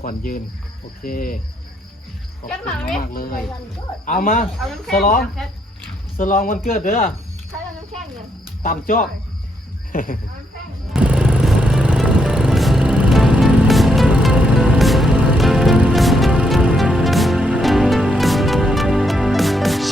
ขวัญยืน โอเค ขอบแค่คุณมาไหมมากๆเลย เอามาเอาน้ำสแข็งลองแค่สลองวันเกิดเด้อใช้เอาน้ำแข็งเนี่ยตามจอก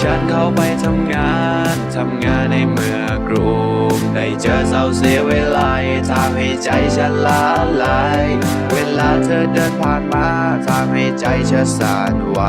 ฉันเข้าไปทำงาน ทำงานในเมืองกรุงได้เจอสาวเสียเวลาทำให้ใจฉันละลายเวลาเธอเดินผ่านมาทำให้ใจฉันสั่นไหว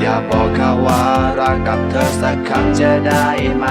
อย่าบอกเขาว่ารักกับเธอสักคำจะได้ไหม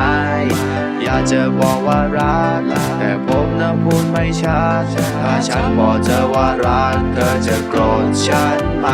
อยากจะบอกว่ารัก แต่ผมนะพูดไม่ชัด ถ้าฉันบอกเธอว่ารัก เธอจะโกรธฉันไหม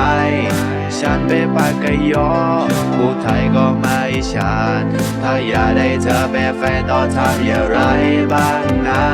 ฉันเป็นปากกยอพูดไทยก็ไม่ชัด ถ้าอยากได้เธอเป็นแฟนต้องทำอย่างไรบ้างนะ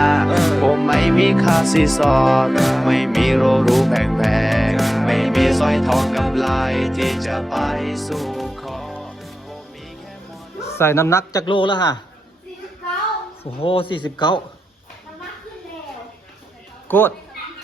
ผมไม่มีค่าสิสอด ไม่มีโรรูแพงๆ ไม่มีสร้อยทองกำไลที่จะไปสู่ขอใส่น้ำหนักจักโลแล้วฮะสี่สิบเก้า โอ้โหสี่สิบเก้าน้ำหนักขึ้นแล้วกด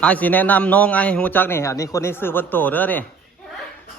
ไอายสิแนะนำน้องไอายให้รู้จักนี่อันนี้คนนี้ซื้อวันโตเด้อนี่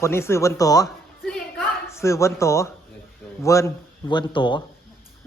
คนนี้ซื้อวันโตสี่สิบเก้าซื้อวันโต เวิร์นเวิร์นโต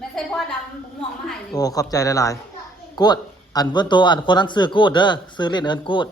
ไม่ใช่พ่อดำผมมองมาให้นี่โอ้ขอบใจหลายๆกูดอันเวิร์นโตอันคนนั้นซื้อกูดเด้อซื้อเล่นเอิญกูด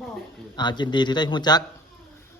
บอกอ่ายินดีที่ได้รู้จัก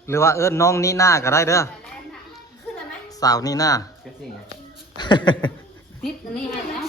หรือว่าเอิญน้องนี่หน้าก็ได้เด้อขึ้นแล้วไหมสาวนี่หน้าติดอันนี้ให้นะ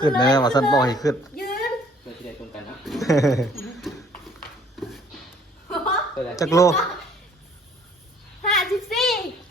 ขึ้นเลยว่าสันบอกให้ขึ้น ยืนจักโลห้าสิบสี่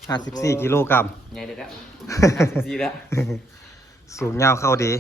ห้าสิบสี่กิโลกรัมใหญ่เลยละห้าสิบสี่แล้วสูงยาวเข้าดี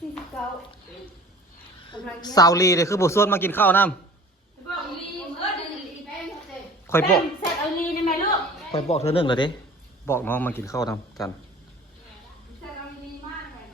สี่สิบเก้ากำลังสาวลีเนี่ยคือบุส่วนมากินข้าวน้บอกลีเออดึงลีแป้งำคอยบอกเสร็จเอาลีได้ไหมลูกคอยบอกเธอหนึ่งเลยดิบอกน้องมากินข้าวน้ำกัน เสร็จเอาลีมากเลย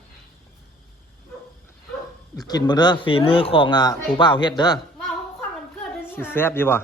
กินเบิ่งเด้อฝีมือของอะผู้บ่าวเฮ็ดเด้อมาเอาความมันเกิดเดือนนี้สินะแซ่บอยู่บ่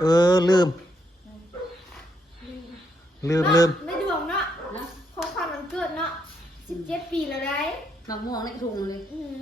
เออลืม ลืมลืมไม่ดวงเนาะของความมันเกิดเนาะสิบเจ็ดปีแล้วได้มะม่วงในถุงเลยอืม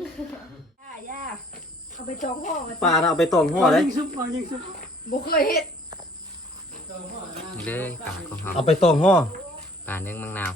ย่าย่าเอาไปจองห้องกันปลาน่ะเอาไปตองห่อเลยบ่เคยเฮ็ดนี่เลยปลาของเขาเอาไปตองห่อปลาเนื้อมังนาว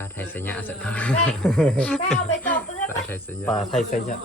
ปลาไทยสัญญาสัตว์ได้เอาไปจองเพื่อนปลาไทยสัญญาปลาไทยใส่จะ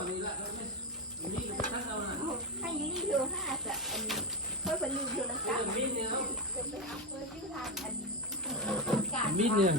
ให้ยี่นี่ดูห้าจะอันนี้เพื่อเป็นลืมโทรศัพท์มีดเนี่ย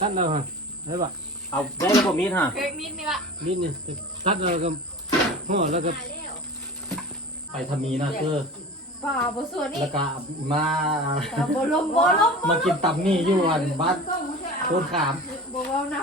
ตัดเราฮะได้ปะเอาได้แล้วบ่มีดฮะเค้กนิดนึงละมีดเนี่ยตัดเราก็ห่อแล้วก็ไปทำมีนะคือป่าบ่ส่วนนี่แล้วก็มาป่าบ่ลมบ่ลมมากินตับนี่อยู่อันบ้าน โคตรขามบ่เว้านะ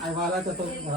ไอ้ว่าแล้วจะตรงหัว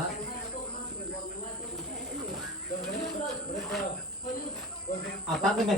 เอาตัดได้ไหม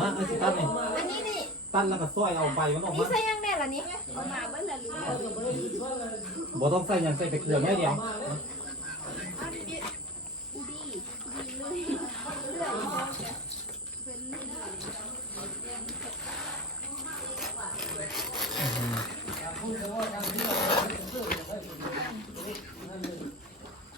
มาไอ้สิตัดนี่อันนี้นี่ตัดแล้วก็ซอยเอาใบมันออกมีมาใส่ยังแน่ล่ะนี่เอามาเบิ่ละลืมบ่ต้องใส่หยังใส่แต่เกลือแค่เดียว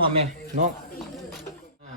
เอาหัวแม่น้องอ่า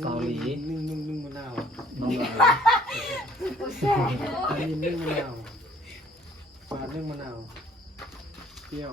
เสาหลีนึ่งนึ่งนึ่งมะนาวน้องหลีอันนี้นึ่งมะนาวปลานึ่งมะนาวเปรี้ยว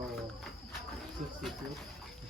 สุดสุดสุด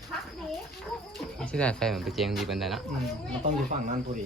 พักเด้ชื่อได้ไฟเหมือนไปเจียงดีบันไดเนาะอืมมันต้องอยู่ฝั่งนั้นพอดี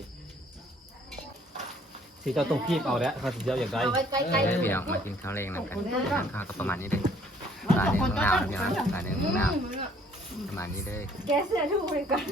ที่เจ้าต้องพีบเอาแล้วเขาสิเจ้าอยากได้เอาไว้ใกล้เดี๋ยวพี่น้องมากินข้าวแรงนำกันทานข้าวก็ประมาณนี้เลยปลาเนื้อมังนาวพี่น้องปลาเนื้อมังนาว ประมาณนี้เลยๆแกเสื้อถูกเลยกัน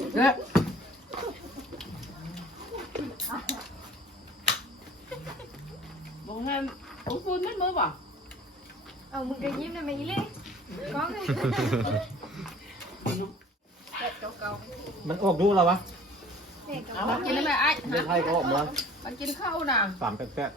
บอกให้โอ้ฟูนมันมือป่ะเอามึงก็ยิ้มได้ไหมอีเล่ก้องเลยเด็ดเก่ามันออกดูแล้ววะๆเด็ดเอาเก่ากินได้ไหมไอ้เลือดไทยก็ออกมามันกินข้าวนะสามแป๊ะ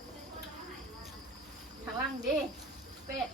ๆทางล่างดิเป็ด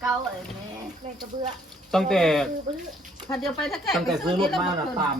เก่าๆเอ้ยแม่แม่กระเบื้อๆตั้งแต่ คือบื้อถ้าเดียวไปถ้าแก่ตั้งแต่ซื้อรถมาน่ะตาม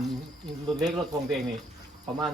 รถเล็กรถทงเตงนี่ประมาณ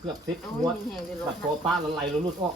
เกือบสิบงวดตัดคอป้าละไหลายรุดออก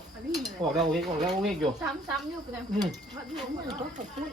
ออกแล้วออกเล็กออกแล้วออกเล็กอยู่ซ้ำๆอยู่กันอืมว่าอยู่มือก็ขอบคุณ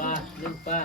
ปลาเล่นปลา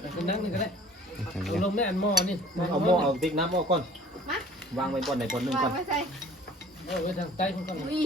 แต่ก็นั่งนี่ก็ได้เอาลงแม่อันหม้อนี่เอาหม้อเอาติ๊กน้ำออกก่อนวางไว้บนไหนบนหนึ่งก่อนไม่ใช่เอาไว้ทางใต้คนก่อนอุ้ย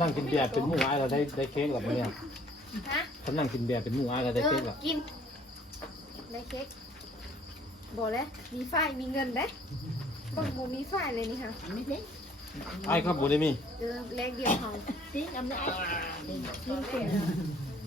นั่งกินเบียร์เป็นหมู่อ้ายเราได้ได้เค้กแบบนี้ฮะเขานั่งกินเบียร์เป็นหมู่อ้ายเราได้เอเค้อกแบบกินได้เค้กบอกแล้วมีไฟมีเงินเด้บ่บ่มีไฟเลยนี่ค่ะไอ้ายครับบุได้มีเออแลกเดียวเ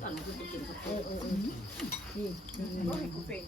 ขาซิจำได้นี่เป็น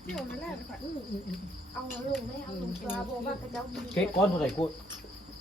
เอามาลงไม่เอาลงปลาบอกว่ากระเจ้าเค้กก้อนเท่าไหร่กู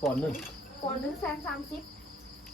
ก้อนหนึ่งก่อนหนึ่งแสนสามสิบ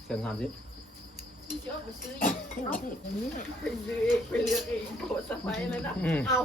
แสนสามสิบอืมเอา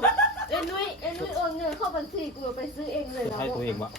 เอ็นุ้ยเอ็นุ้ยโอนเงินเข้าบัญชีกูไปซื้อเองเลยแล้วให้ตัวเองวะ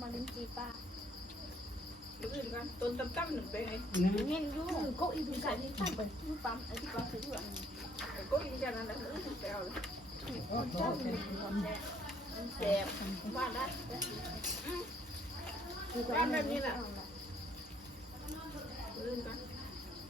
มาลินจีป้าต้นตั้มๆหนึ่งไปให้เงินยุ่งก็อีกถึงการที่ตั้งเป็นที่ปั๊มไอ้ที่ปั๊มซื้อด้วยก็อีกอย่างนั้นแหละไปเอาเลยเจ้าเป็นคนแซ่แซ่บบ้านได้บ้านแบบนี้แหละเล่นกัน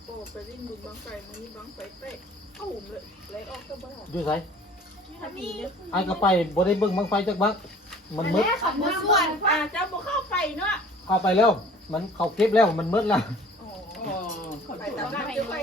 โอ้ไปวิ่งบุญบังไฟมันมีบังไฟเป๊ะเอ้าเลยเลยออกก็บ่ได้ดูไสถ้ามีเนี่ยไอ้ายก็ไปบ่ได้เบิ่งบังไฟจักบัก มันมืดแม่ขับมือส่วนอ่าเจ้าบ่เข้าไปเนาะเข้าไปแล้ว มันเขาเก็บแล้วมันมืดแล้วไปตามน้ำเดี๋ยวไป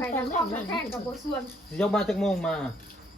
ไปทางห้องแท่งกับบัวส่วนสิเจ้ามาจากโมงมา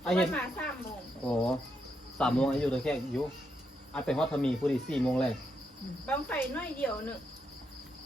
ไอ้ไปเห็นมาสามโมงโอ้สามโมงไอ้อยู่ตะแค่อยู่ไอ้ไปฮอดทามีผู้ดีสี่โมงเลยบังไฟน้อยเดียวหนึ่ง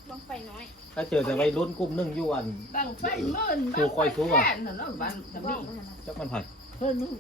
บังไฟน้อยถ้าเจอแต่วัยรุ่นกลุ่มหนึงอยู่อันบังไฟหมื่นครูคอยสู้อะนั่นเนาะบ้านจะบ้มีองจักมันไผ่น่า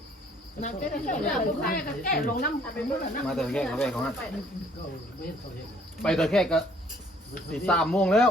จะได้แค่เนี่ยบ่แค่ก็แก้ลงน้ำไปหมดแล้วนะมาแต่ตะแค่เขาไปเขาฮะก็ไม่เห็นเขาเห็นไปตะแค่ก็สี่สามโมงแล้ว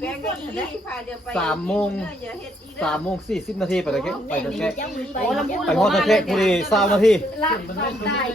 แบงก็อีนี่พาเดี๋ยวไปสามโมงอย่าเฮ็ดอีสามโมงสี่สิบนาทีไปตะแค่ไปตะแค่โอ้ลำพูนไปฮอดตะแค่ผู้ดีเศร้านาทีลาบตอนตาย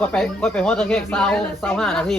ก็ไปก็ไปฮอดตะแค่เศร้าเศร้าห้านาที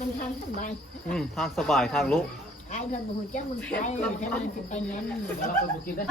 มันทางสบายอืมทางสบายทางลุ ไอ้คนหัวใจมันไปถ้ามันจะไปงั้นเราไปบุกินได้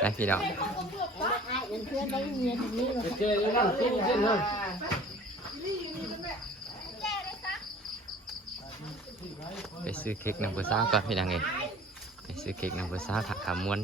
ได้พี่น้องไอ้คนเพื่อนได้เมียตรงนี้เจอแล้วนั่งกินกินเลยไปซื้อเค้กน้ำเบอร์ซ่าก่อนพี่น้องเองไปซื้อเค้กน้ำเบอร์ซ่าถักขามวน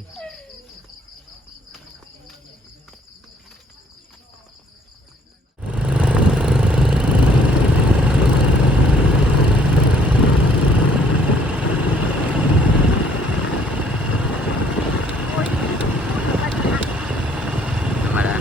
มาแล้ว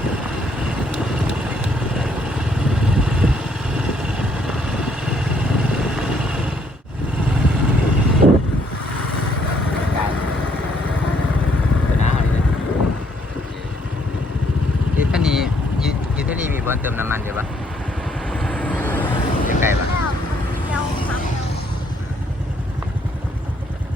ไปน้าเอาดิเลยที่ท่านี้ยูยูท่านี้มีบอลเติมน้ำมันเดี๋ยวปะอยู่ไกลปะ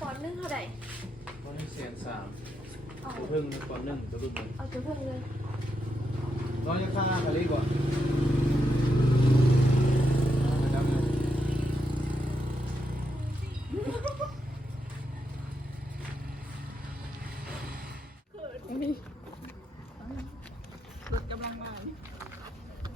ก่อนนึ่งเท่าไหร่ ตอนนี้เสียงสามเพิ่งก่อ นหนึ่งตัวรุ่นหนึ่งเอาจะเพิ่งเลยน้อยจะฆ่าอะไรก่อน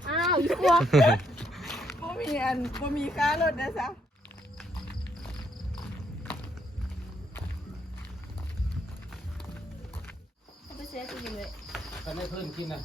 อ้าวอีกพวกบ่มีอันบ่มีค่ารถนะจ๊ะ คันให้เพื่อนกินนะ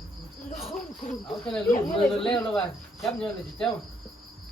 เอาแค่ลูกมือเร็วแล้วว่ะจับเงินเลยเจ้า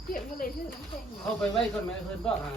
เก็บมาเลยที่น้ำแข็งเข้าไปไว้คนแม่เพื่อนบอกอะ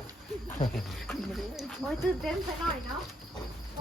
โอ้ยตื่นเต้นซะหน่อยเนาะ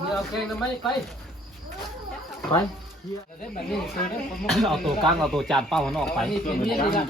มีเอาแกงน้ำไม้ไปไปเล่นแบบนี้ตัวนี้ผมเอาตัวกลางเอาตัวจานเป้ามันออกไปนี่เป็นเมียดีนะ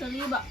สลีบอะ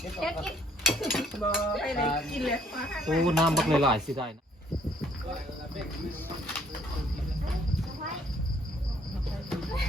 เก็บกินบ่ไปเลยกินเลยมาหาโอ้น้ำบักหลายๆสิได้นะ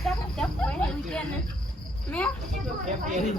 จับจับไว้ให้อุ้ยแกนนะแม่แก้มเอง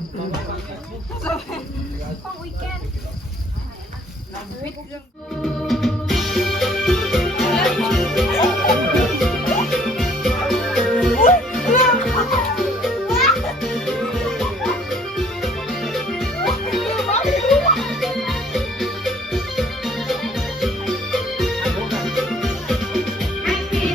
ห้องวีแกนเอา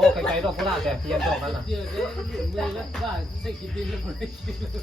เนี่ยเอาเอาไกลๆดอกกุหลาบแต่เพี้ยนดอกนั้นน่ะเดี๋ยวเดี๋ยวมือแล้วว่าใส่กินดินแล้วไม่ได้กินเลย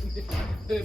เออ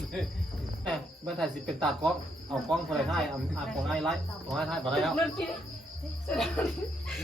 แหมมันถ่ายสิเป็นตากล้องเอากล้องคนไหนถ่ายเอาเอาของไอ้ไลท์ของไอ้ถ่ายมาได้แล้วนั่นกิน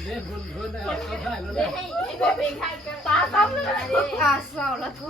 เดี๋ยวคนคนได้เอาเข้าได้แล้วให้เนี่ยให้ให้เพลงไทยกันตาซ้ำเลยอ่าเศร้าแล้วกู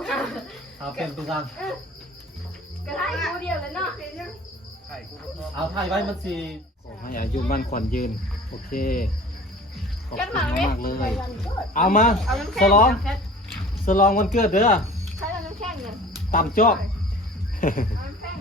เอาเป็นตัวทางกระไทยกูเดียวเลยเนาะเอาถ่ายไว้มันสีขอให้อายุมันขวัญยืน โอเค ขอบคุณมากๆเลย เอามาเอาน้ำสแข็งลองสลองวันเกิดเด้อใช้เอาน้ำแข็งเนี่ยตามจอกเอาน้ำแข็ง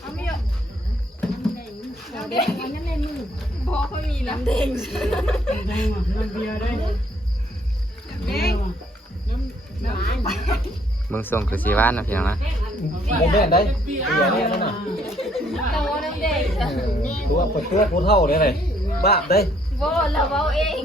เอาไม่เยอะเราเด็กนั่นเลยมือพอเขามีน้ำแดงน้ำเบียร์ได้แดงน้ำหวานมึงส่งคือสีว่านนะพี่น้องนะ โมแม่นได้เบียร์นี่นั่นน่ะโตน้ำแดงตัวเปิดตัวผู้เท่าเลยเลยบ้าได้โบเราเบาเอง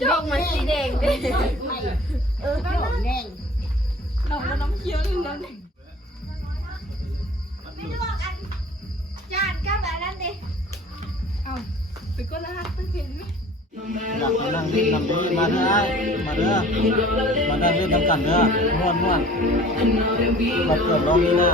จอกมันสีแดงเด้เออก็แดงดอกมันน้ำเขียวนี่น้ำแดง อยากมานั่งเล่นน้ำเด้อมาเด้อมาเด้อมานั่งเล่นน้ำกันเด้อม่วนม่วนมาเกิดน้องนี่นะ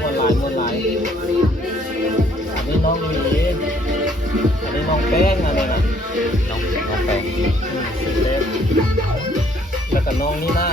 ม่วนหลายม่วนหลายอันนี้น้องหมีอันนี้น้องแป้งอันนี้น่ะน้องน้องแป้งเล็กแล้วก็น้องนี่น่า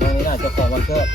น้องนี่น่าเจ้าของวันเกิด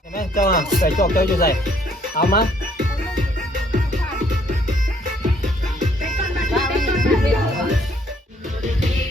เห็นไหมเจ้าอะใส่จอกเจ้าอยู่ใส่ เอามา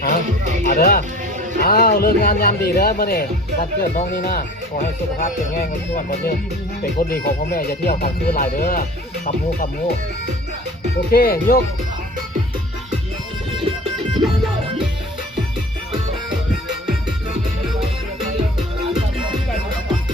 เอาเอาเด้อเอาเลิกงานยามดีเด้อมาเนี่ยวันเกิดน้องนี่นะขอให้สุขภาพแข็งแรงกันทุกวันเด้อเป็นคนดีของพ่อแม่อย่าเที่ยวกลางคืนหลายเด้อขับมูขับมูโอเคยก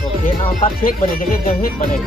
โอเคเอาตัดเช็คมาเนี่ยจะเล่นจะเฮ็ดมาเนี่ย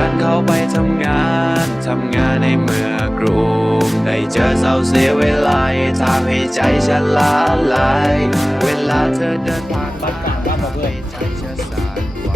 ฉันเข้าไปทำงาน ทำงานในเมืองกรุงได้เจอสาวเสียเวลาทำให้ใจฉันละลายเวลาเธอเดินผ่านบ้านกลางบ้านบอกเลยใจฉันสั่นไหว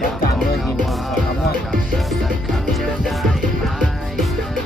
บ้านกลางเลยยินดีขอรับมอบจะได้ไหม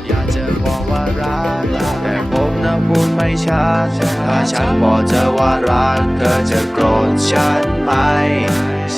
อยากจะบอกว่ารักแต่ผมน่ะพูดไม่ชัดถ้าฉันบอกเธอว่ารักเธอจะโกรธฉันไหม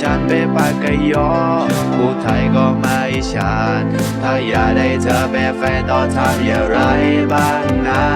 ฉันเป็นปากกยอพูดไทยก็ไม่ชัดถ้าอยากได้เธอเป็นแฟนต้องทำอย่างไรบ้างนะ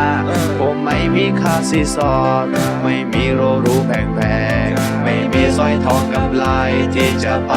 ผมไม่มีค่าสิสอดไม่มีโรรูแพงๆไม่มีสร้อยทองกำไลที่จะไป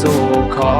สู่ขอ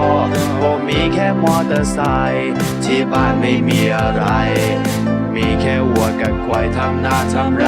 ผมมีแค่มอเตอร์ไซค์ที่บ้านไม่มีอะไร มีแค่วัวกับควายทำนาทำไร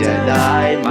จะได้ไหม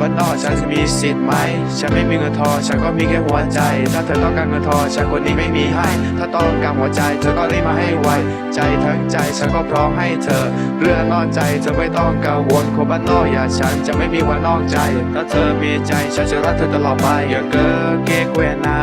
บ้านนอกฉันจะมีสิทธิ์ไหม ฉันไม่มีเงินทองฉันก็มีแค่หัวใจ ถ้าเธอต้องการเงินทองฉันคนนี้ไม่มีให้ ถ้าต้องการหัวใจเธอก็รีบมาให้ไว ใจทั้งใจฉันก็พร้อมให้เธอ เรื่องนอกใจเธอไม่ต้องกังวลคนบ้านนอกอย่าฉันจะไม่มีวันนอกใจ ถ้าเธอมีใจฉันจะรักเธอตลอดไปอย่าเกินเกเกวนา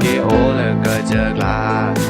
เกโอเลยเกิดเจอกลา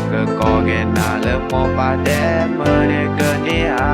เกิดกอเกนาเลิกโมปาเดเมเดเกิดนี่อา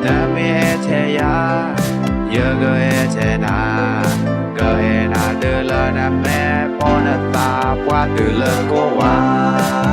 แต่ไม่เอเทยา yegena gena de la na me ponata qua de le coa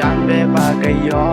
ฉันเป็นปากกยอ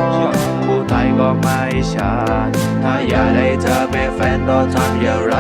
ผู้ไทยก็ไม่ชัดถ้าอยากได้เธอเป็นแฟนต้องทำอย่างไร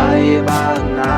บ้างนะ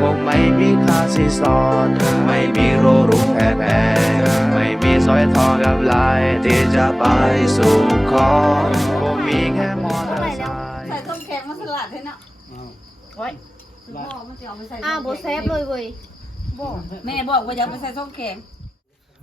คงไม่มีค่าสินสอดไม่มีโรรุ่งแพงๆไม่มีสร้อยทองกับลายที่จะไปสู่ขอคงมีแค่มอเตอร์ไซค์ใส่ส้มแข็งมาสลัดให้เนาะอ้าวโอ้ยพ่อมันจะเอาไปใส่อ้าวบ่เซฟเลยเว้ยบ่แม่บอกว่าอย่าไปใส่ส้มแข็ง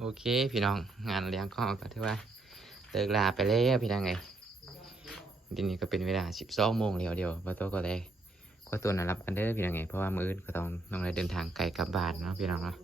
โอเค พี่น้องงานเลี้ยงก็ก็ถือว่าเลิกลาไปแล้วพี่น้องไงทีนี้ก็เป็นเวลาสิบสองโมงแล้วเดียวประตูก็เลยก็ตัวน่ะรับกันเด้พี่น้องไงเพราะว่ามื้ออื่นก็ต้องต้องเลยเดินทางไกลกลับบ้านเนาะพี่น้องเนาะ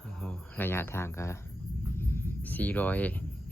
โอ้โหระยะทางก็สี่ร้อย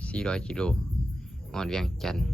สี่ร้อยกิโลหอดเวียงจันทน์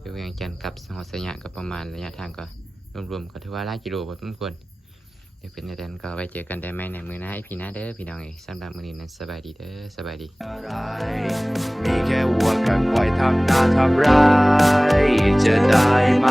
อยู่เวียงจันทน์กับหอดสยามก็ประมาณระยะทางก็รวมๆก็ถือว่าหลายกิโลพอสมควร เดี๋ยวเป็นใแดนก็ไปเจอกันได้ไหมในมือหน้าไอพี่หน้าเด้อพี่น้องเอ้สำหรับมือนี้นั้นสบายดีเด้อสบายดีมีแค่วัวกับควายทำนาทำไรจะได้ไหม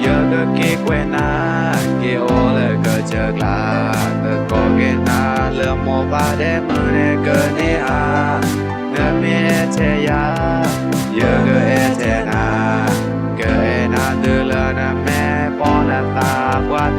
เยอะก็เก๊กเวนาเกี่ยวเลยก็เจอกลาก็เกนาเรื่องโมบาเดมือเนี่ยเกินเนี่ย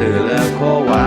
รือเลิกโควา